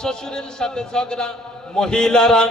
শ্বশুরের সাথে ঝগড়া, মহিলারা,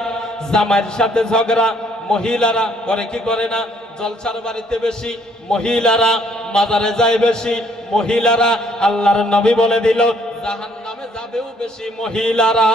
জামাইয়ের সাথে ঝগড়া, মহিলারা করে কি করে না? জলসার বাড়িতে বেশি, মহিলারা মাজারে যায় বেশি, মহিলারা আল্লাহর নবী বলে দিল জাহান নামে যাবেও বেশি মহিলারা।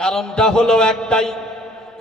কারণটা হলো একটাই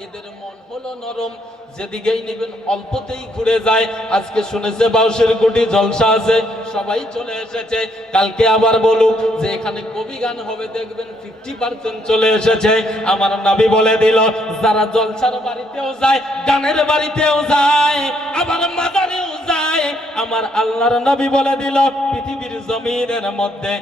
এদের মন হলো নরম, যেদিকেই নেবেন অল্পতেই ঘুরে যায়। আজকে শুনেছে বাউশের গুটি জলসা আছে, সবাই চলে এসেছে। কালকে আবার বলুক যে এখানে কবি গান হবে, দেখবেন ফিফটি পার্সেন্ট চলে এসেছে। আমার নাবি বলে দিল, যারা জলসার বাড়িতেও যায়, গানের বাড়িতেও যায়, আবার মাদারেও যায়। আমার আল্লাহর নবী বলে দিল, পৃথিবীর জমিনের মধ্যে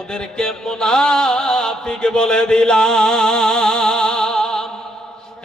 ওদেরকে মুনাফিক বলে দিলাম।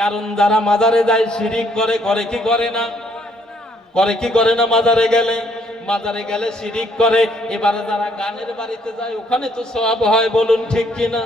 কারণ যারা মাজারে যায়, শিরিক করে করে কি করে না? করে কি করে না মাজারে গেলে? মাজারে গেলে শিরিক করে। এবারে যারা গানের বাড়িতে যায়, ওখানে তো সব হয় বলুন ঠিক কিনা?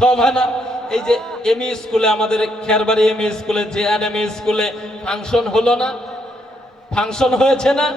সব হয় না? এই যে এমই স্কুলে, আমাদের খেরবাড়ি এমই স্কুলে জে আর এম স্কুলে ফাংশন হলো না? ফাংশন হয়েছে না?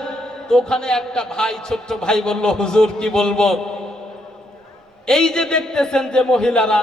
তো ওখানে একটা ভাই, ছোট্ট ভাই বলল, হুজুর, কি বলব? এই যে দেখতেছেন যে মহিলারা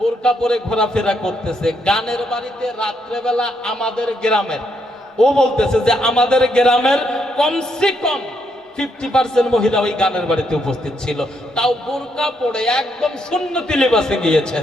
বোরকা পরে ঘোরাফেরা করতেছে। গানের বাড়িতে রাত্রেবেলা আমাদের গ্রামের। ও বলতেছে যে, আমাদের গ্রামের কমসে কম ফিফটি পার্সেন্ট মহিলা ওই গানের বাড়িতে উপস্থিত ছিল। তাও বোরকা পরে একদম সুন্নতি লেবাসে গিয়েছে।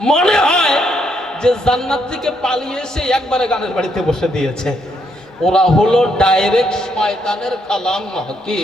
মনে হয় যে, জান্নাত থেকে পালিয়ে এসে একবারে গানের বাড়িতে বসে দিয়েছে। ওরা হলো ডাইরেক্ট শয়তানের কালাম্মা কি?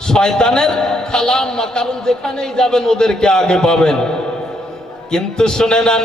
শয়তানের কালাম্মা কারণ যেখানেই যাবেন ওদেরকে আগে পাবেন। কিন্তু শুনে নেন,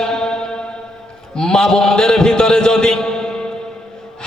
মা বোনদের ভিতরে যদি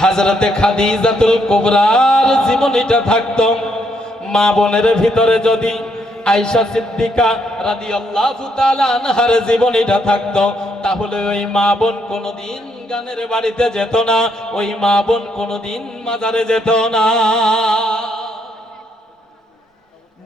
হাজরাতে খাদিজাতুল কোবরার জীবনীটা থাকতো, মা বোনের ভিতরে যদি আয়সা সিদ্দিকা রাদিয়াল্লাহু তাআলা আনহার জীবনীটা থাকতো, তাহলে ওই মা বোন কোনোদিন গানের বাড়িতে যেত না, ওই মা বোন কোনোদিন মাজারে যেত না।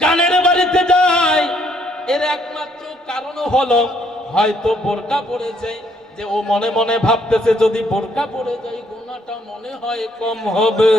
গানের বাড়িতে যায়, এর একমাত্র কারণ হলো হয়তো বোরকা পড়েছে। যে ও মনে মনে ভাবতেছে, যদি বোরকা পড়ে যায়, গোনাটা মনে হয় কম হবে।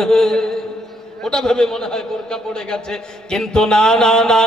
ওটা ভেবে মনে হয় বোরকা পড়ে গেছে। কিন্তু না না না,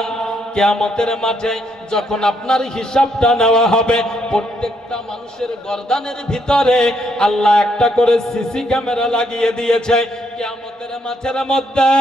কেয়ামতের মাঠে যখন আপনার হিসাবটা নেওয়া হবে, প্রত্যেকটা মানুষের গর্দানের ভিতরে আল্লাহ একটা করে সিসি ক্যামেরা লাগিয়ে দিয়েছে। কেয়ামতের মাঠের মধ্যে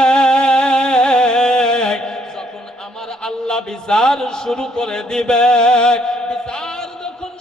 যখন আমার আল্লাহ বিচার শুরু করে দিবে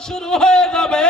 শুরু হয়ে যাবে।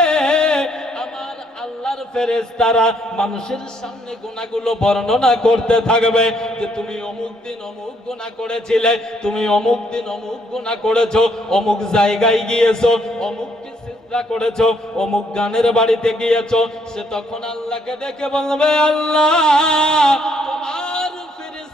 আমার আল্লাহর ফেরেশতারা মানুষের সামনে গুনাহগুলো বর্ণনা করতে থাকবে যে, তুমি অমুক দিন অমুক গুনাহ করেছিলে, তুমি অমুক দিন অমুক গুনাহ করেছ, অমুক জায়গায় গিয়েছো অমুক সিজদা করেছ, অমুক গানের বাড়িতে গিয়েছো। সে তখন আল্লাহকে দেখে বলবে, আল্লাহ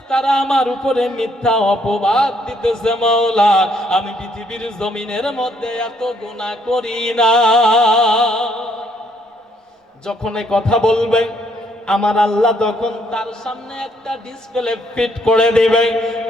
ফেরেশতারা আমার উপরে মিথ্যা অপবাদ দিতেছে মাওলা। আমি পৃথিবীর জমিনের মধ্যে এত গুনাহ করি না। যখন কথা বলবে, আমার আল্লাহ তখন তার সামনে একটা ডিসপ্লে ফিট করে দিবে।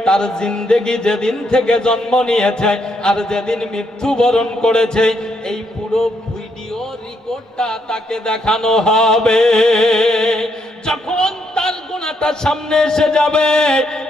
তার জিন্দেগি যেদিন থেকে জন্ম নিয়েছে আর যেদিন মৃত্যুবরণ করেছে, এই পুরো ভিডিও রেকর্ডটা তাকে দেখানো হবে। যখন তার সামনে এসে যাবে,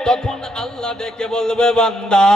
তখন আল্লাহ ডেকে বলবে, বান্দা,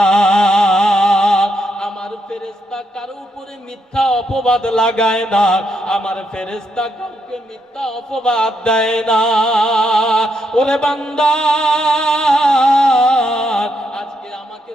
আমার ফেরেস্তা কারও উপরে মিথ্যা অপবাদ লাগায় না, আমার ফেরেস্তা কাউকে মিথ্যা অপবাদ দেয় না। ওরে বান্দা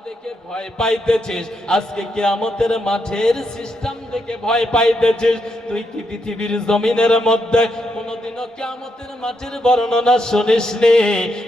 দেখে ভয় পাইতেছিস, আজকে কিয়ামতের মাঠের সিস্টেম দেখে ভয় পাইতেছিস, তুই কি পৃথিবীর জমিনের মধ্যে কোনোদিনও কিয়ামতের মাঠের বর্ণনা শুনিসনি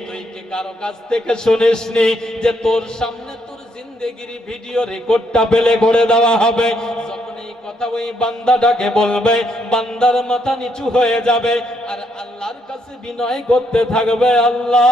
তুই কি কারও কাছ থেকে শুনিসনি যে তোর সামনে তোর জিন্দেগির ভিডিও রেকর্ডটা পেলে করে দেওয়া হবে? কথা ওই বান্দাটাকে বলবে, বান্দার মাথা নিচু হয়ে যাবে। আর আল্লাহর কাছে বিনয় করতে থাকবে, আল্লাহ,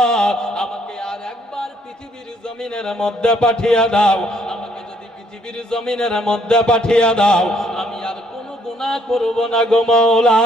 আমাকে আর একবার পৃথিবীর জমিনের মধ্যে পাঠিয়ে দাও। আমাকে যদি পৃথিবীর জমিনের মধ্যে পাঠিয়ে দাও, আমি আর কোনো গুনাহ করব না গো মাওলা।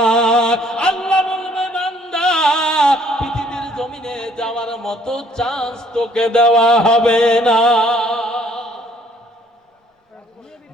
আল্লাহ পৃথিবীর যাওয়ার মতো চান্স তোকে দেওয়া হবে না।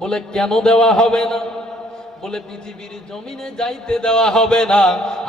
বলে কেন দেওয়া হবে না? বলে পৃথিবীর জমিনে যাইতে দেওয়া হবে না।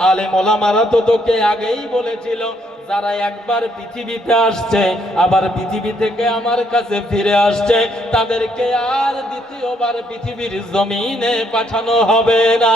আলে মোলামারা তো তোকে আগেই বলেছিল, যারা একবার পৃথিবীতে আসছে, আবার পৃথিবী থেকে আমার কাছে ফিরে আসছে, তাদেরকে আর দ্বিতীয়বার পৃথিবীর জমিনে পাঠানো হবে না।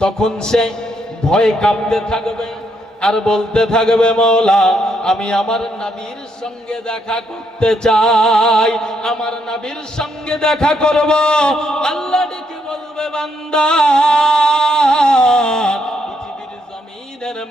তখন সে ভয় কাঁপতে থাকবে আর বলতে থাকবে, মৌলা, আমি আমার নবীর সঙ্গে দেখা করতে চাই, আমার নাবির সঙ্গে দেখা করব। আল্লাহ ডেকে বলবে, বান্দা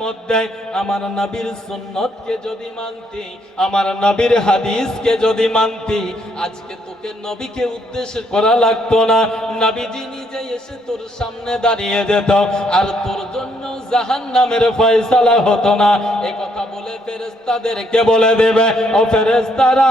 মধ্যে আমার নবীর সুন্নতকে যদি মানতি, আমার নবীর হাদিসকে যদি মানতি, আজকে তোকে নবীকে উদ্দেশ্য করা লাগতো না। নবীজি নিজে এসে তোর সামনে দাঁড়িয়ে যেত, আর তোর জাহান নামের ফয়সালা হতো না। এ কথা বলে ফেরেস্তাদেরকে বলে দেবে, ও ফেরেস্তারা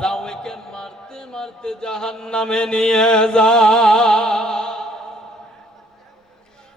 যাও একে মারতে মারতে জাহান নামে নিয়ে যা।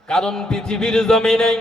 কারণ পৃথিবীর জমিনে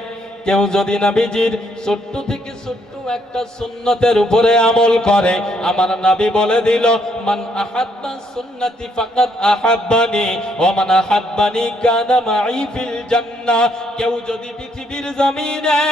কেউ যদি নবীজির ছোট্ট থেকে ছোট্ট একটা সুন্নতের উপরে আমল করে, আমার নাবি বলে দিল, মান আহাব্বা সুন্নতি ফাকাত আহাব্বানি ও মান আহাব্বানি কানা মাই ফিল জান্নাহ কেউ যদি পৃথিবীর জমিনে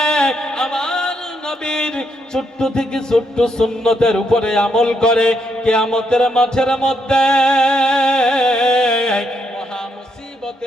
আমার নবীর ছোট্ট থেকে ছোট্ট সুন্নতের উপরে আমল করে, কিয়ামতের মাঠের মধ্যে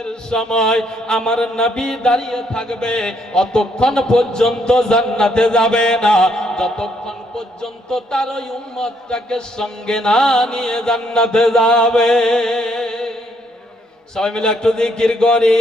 মুসিবতের সময় আমার নবী দাঁড়িয়ে থাকবে, অতক্ষণ পর্যন্ত জান্নাতে যাবে না। যতক্ষণ পর্যন্ত তার ওই উম্মতটাকে সঙ্গে না নিয়ে জান্নাতে যাবে। সবাই মিলে একটু জিকির করি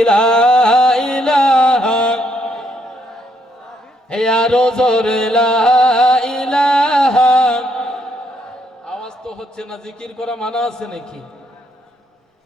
আওয়াজ তো হচ্ছে না, জিকির করা মানা আছে নাকি?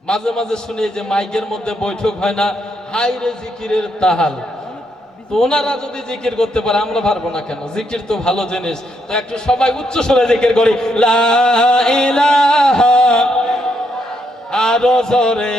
মাঝে মাঝে শুনি যে মাইকের মধ্যে বৈঠক হয় না। হাই রে জিকিরের তাহাল। তো ওনারা যদি জিকির করতে পারে, আমরা পারব না কেন? জিকির তো ভালো জিনিস। তো একটু সবাই উচ্চ স্বরে জিকির করি। আরও জোরে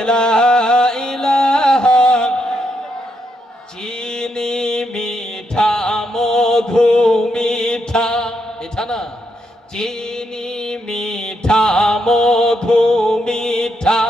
চিনি মিঠা, মধু মিঠা। মিঠা না। চিনি মিঠা, মধু মিঠা।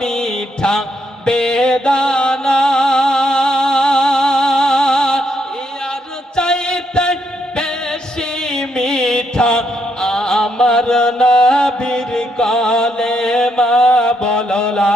মিঠা বেদানা। ইয়ার চাইতে বেশি মিঠা আমার নবীর কালে মা বললা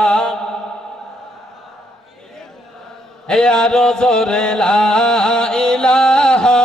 আরও জোরে ইলাহা।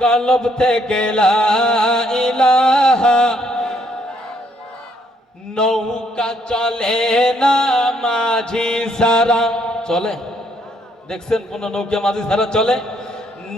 কলব থেকে ইলাহা। নৌকা চলে না মাঝি সারা। চলে? দেখছেন কোন নৌকা মাঝি ছাড়া চলে?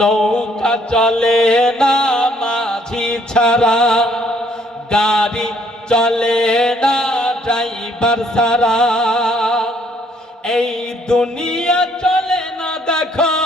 নৌকা চলে না মাঝি ছাড়া। গাড়ি চলে না ড্রাইভার সারা। এই দুনিয়া চলে না দেখো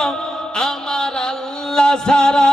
আমার আল্লাহ সারা।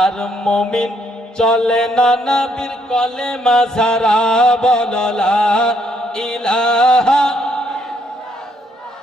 আর মমিন চলে না নবীর কলে মাঝারা বললা, ইলাহা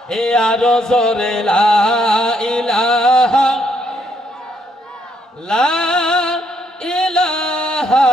হে আরও জোরে, লা ইলাহা লা ইলাহা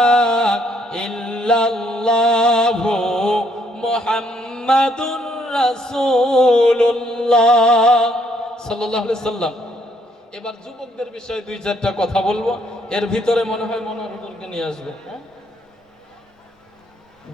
ইল্লাল্লাহু মুহাম্মাদুর রাসূলুল্লাহ সাল্লাল্লাহু আলাইহি সাল্লাম এবার যুবকদের বিষয়ে দুই চারটা কথা বলব। এর ভিতরে মনে হয় মনোহরকে নিয়ে আসবে। হ্যাঁ?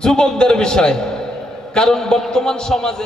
যুবকদের বিষয়। কারণ বর্তমান সমাজে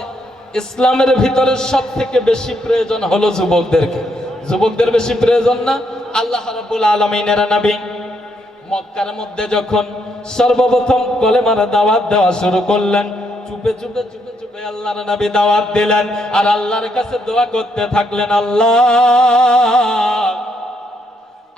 ইসলামের ভিতরে সব থেকে বেশি প্রয়োজন হলো যুবকদেরকে। যুবকদের বেশি প্রয়োজন না, আল্লাহ রাব্বুল আলামিনের নবী মক্কার মধ্যে যখন সর্বপ্রথম কলেমার দাওয়াত দেওয়া শুরু করলেন, চুপে চুপে চুপে চুপে আল্লাহর নবী দাওয়াত দিলেন আর আল্লাহর কাছে দোয়া করতে থাকলেন, আল্লাহ।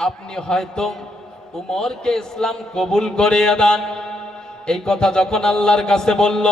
আপনি হয়তো উমরকে ইসলাম কবুল করিয়ে দেন। এই কথা যখন আল্লাহর কাছে বলল,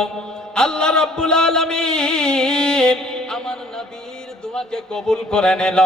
আল্লাহ রাব্বুল আলামিন আমার নবীর দোয়াকে কবুল করে নিল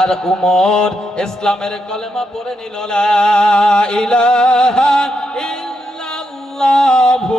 আর উমর ইসলামের কলেমা পড়ে নিল, লা ইলাহা ইল্লাল্লাহু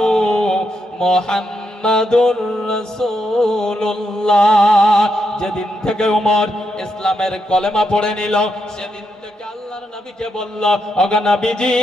মুহাম্মাদুর রাসূলুল্লাহ। যেদিন থেকে উমর ইসলামের কলেমা পড়ে নিল, সেদিন থেকে আল্লাহ আল্লাহর নবীকে বলল অগা নবীজি,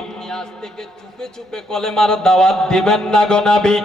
আপনি আজ থেকে চুপে চুপে কলেমার দাওয়াত দিবেন না গো নবী।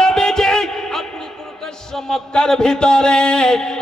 নবীজি, আপনি প্রকাশ্য মক্কার ভিতরে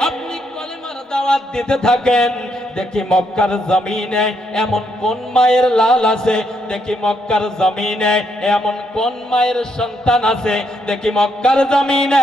আপনি কলেমার দাওয়াত দিতে থাকেন। দেখি মক্কার জমিনে এমন কোন মায়ের লাল আছে? দেখি মক্কার জমিনে এমন কোন মায়ের সন্তান আছে? দেখি মক্কার জমিনে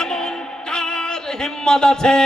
এমন কার হিম্মত আছে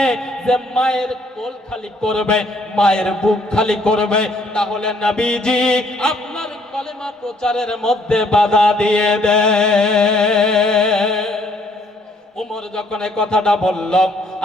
যে মায়ের কোল খালি করবে, মায়ের বুক খালি করবে? তাহলে নবীজি আপনার কলেমা প্রচারের মধ্যে বাধা দিয়ে দেয় উমর যখন এই কথাটা বলল,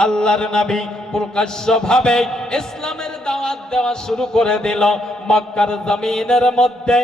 আল্লাহর নবী প্রকাশ্য ভাবে ইসলামের দাওয়াত দেওয়া শুরু করে দিল। মক্কার জমিনের মধ্যে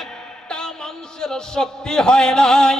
একটা মানুষের শক্তি হয় নাই,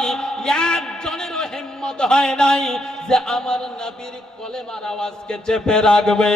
একজনেরও হিম্মত হয় নাই যে আমার নবীর কলেমার আওয়াজকে চেপে রাখবে।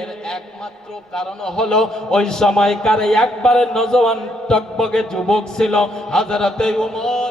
এর একমাত্র কারণ হলো, ওই সময়কার একবারে নজওয়ান টকবগে যুবক ছিল, হযরতে উমর।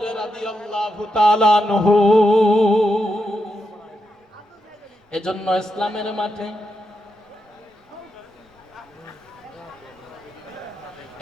এজন্য ইসলামের মাঠে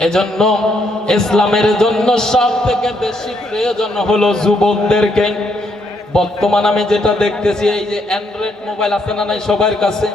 এজন্য ইসলামের জন্য সব থেকে বেশি প্রয়োজন হলো যুবকদেরকে। বর্তমান আমি যেটা দেখতেছি, এই যে অ্যান্ড্রয়েড মোবাইল আছে না নাই সবার কাছে?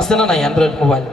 আছে না নাই অ্যান্ড্রয়েড মোবাইল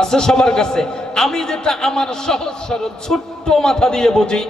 আছে সবার কাছে। আমি যেটা আমার সহজ সরল ছোট্ট মাথা দিয়ে বুঝি,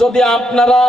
যদি আপনারা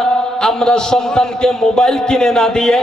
আমরা সন্তানকে মোবাইল কিনে না দিয়ে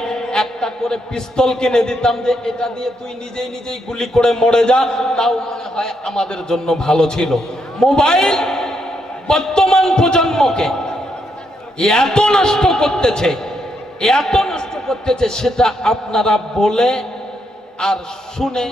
একটা করে পিস্তল কিনে দিতাম যে এটা দিয়ে তুই নিজেই নিজেই গুলি করে মরে যা, তাও মনে হয় আমাদের জন্য ভালো ছিল। মোবাইল বর্তমান প্রজন্মকে এত নষ্ট করতেছে, এত নষ্ট করতেছে, সেটা আপনারা বলে আর শুনে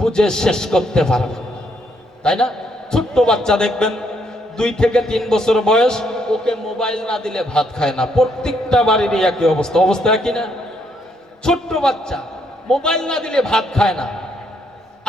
বুঝে শেষ করতে পারবেন তাই না? ছোট্ট বাচ্চা দেখবেন, দুই থেকে তিন বছর বয়স ওকে মোবাইল না দিলে ভাত খায় না। প্রত্যেকটা বাড়িরই একই অবস্থা। অবস্থা একই না? ছোট্ট বাচ্চা, মোবাইল না দিলে ভাত খায় না।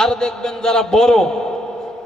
আর দেখবেন যারা বড়,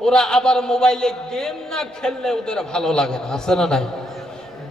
ওরা আবার মোবাইলে গেম না খেললে ওদের ভালো লাগে না। আছে না নাই?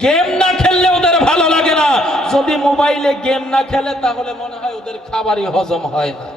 গেম না খেললে ওদের ভালো লাগে না। যদি মোবাইলে গেম না খেলে, তাহলে মনে হয় ওদের খাবারই হজম হয় না।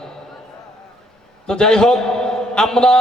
তো যাই হোক, আমরা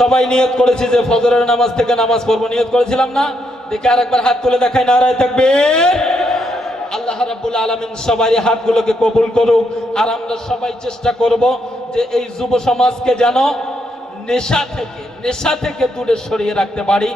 সবাই নিয়ত করেছি যে ফজরের নামাজ থেকে নামাজ পড়ব। নিয়ত করেছিলাম না? দেখে আরেকবার হাত তুলে দেখাই নারায় থাকবে আল্লাহ রাব্বুল আলামিন সবারই হাতগুলোকে কবুল করুক। আর আমরা সবাই চেষ্টা করব যে এই যুব সমাজকে যেন নেশা থেকে নেশা থেকে দূরে সরিয়ে রাখতে পারি,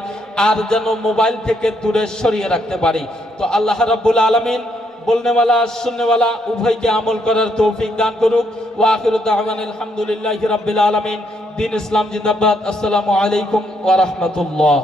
আর যেন মোবাইল থেকে দূরে সরিয়ে রাখতে পারি। তো আল্লাহ রাব্বুল আলামিন বলনেওয়ালা, শুননেওয়ালা, উভয়কে আমল করার তৌফিক দান করুক। ওয়া আখিরু দাওয়ানা আলহামদুলিল্লাহি রাব্বিল আলামিন। দিন ইসলাম জিন্দাবাদ। আসসালামু আলাইকুম ওয়া রাহমাতুল্লাহ।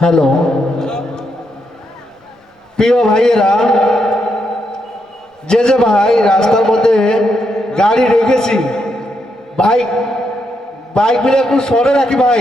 হ্যালো। প্রিয় ভাইয়েরা, যে যে ভাই রাস্তার মধ্যে গাড়ি রেখেছি, বাইক বাইকগুলো একটু সরে রাখি ভাই।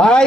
ভাই,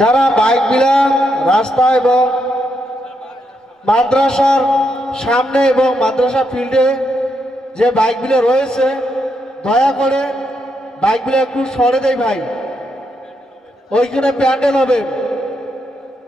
যারা বাইকগুলা রাস্তা এবং মাদ্রাসার সামনে এবং মাদ্রাসা ফিল্ডে যে বাইকগুলো রয়েছে, দয়া করে বাইকগুলো একটু সরে দেয় ভাই। ওইখানে প্যান্ডেল হবে।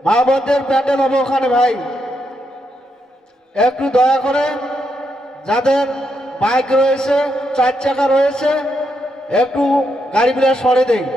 মা বোনদের প্যান্ডেল হবে ওখানে ভাই। একটু দয়া করে যাদের বাইক রয়েছে, চার চাকা রয়েছে, একটু গাড়িগুলো সরে দেয়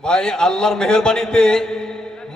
ভাই, আল্লাহর মেহরবানিতে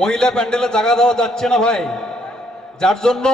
মহিলা প্যান্ডেলে জায়গা দেওয়া যাচ্ছে না ভাই। যার জন্য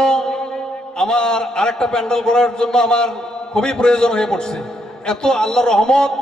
আমার আরেকটা প্যান্ডেল করার জন্য আমার খুবই প্রয়োজন হয়ে পড়ছে। এত আল্লাহর রহমত,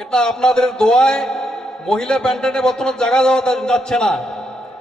এটা আপনাদের দোয়ায় মহিলা প্যান্ডেলে বর্তমানে জায়গা দেওয়া যাচ্ছে না।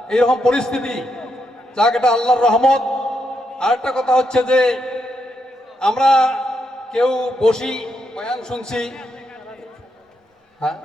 এইরকম পরিস্থিতি, যাক এটা আল্লাহর রহমত। আরেকটা কথা হচ্ছে যে, আমরা কেউ বসি, বয়ান শুনছি। হ্যাঁ?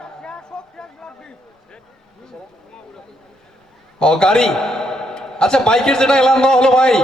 ও, গাড়ি। আচ্ছা বাইকের যেটা এলান দেওয়া হলো ভাই।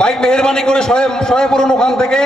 বাইক মেহরবানি করে সয়ে সয়ে ওখান থেকে,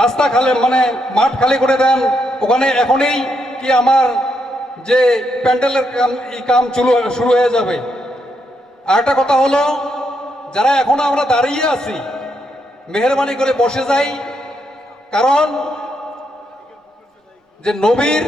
রাস্তা খালে মানে মাঠ খালি করে দেন। ওখানে এখনই কি আমার যে প্যান্ডেলের কাম এই কাম শুরু শুরু হয়ে যাবে। আর একটা কথা হলো, যারা এখনও আমরা দাঁড়িয়ে আছি, মেহরবানি করে বসে যাই, কারণ যে নবীর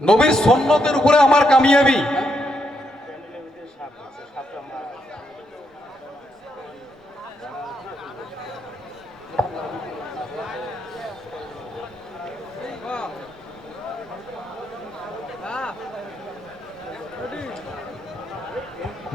নবীর সন্ন্যতের উপরে আমার কামিয়াবি।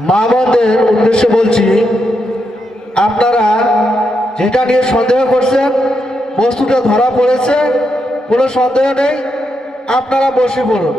মা বোনদের উদ্দেশ্যে বলছি, আপনারা যেটা নিয়ে সন্দেহ করছেন, বস্তুটা ধরা পড়েছে, কোনো সন্দেহ নেই, আপনারা বসে পড়ুন।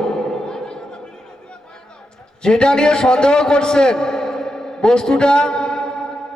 যেটা নিয়ে সন্দেহ করছেন, বস্তুটা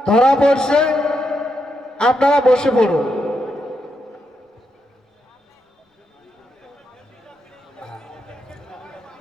ধরা পড়ছে, আপনারা বসে পড়ুন।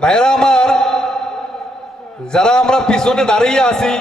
ভাইরা যারা আমরা পিছনে দাঁড়িয়ে আছি,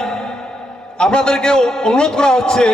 আপনাদেরকে অনুরোধ করা হচ্ছে,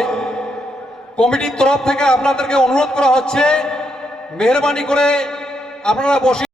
কমিটির তরফ থেকে আপনাদেরকে অনুরোধ করা হচ্ছে, মেহরবানি করে আপনারা বসে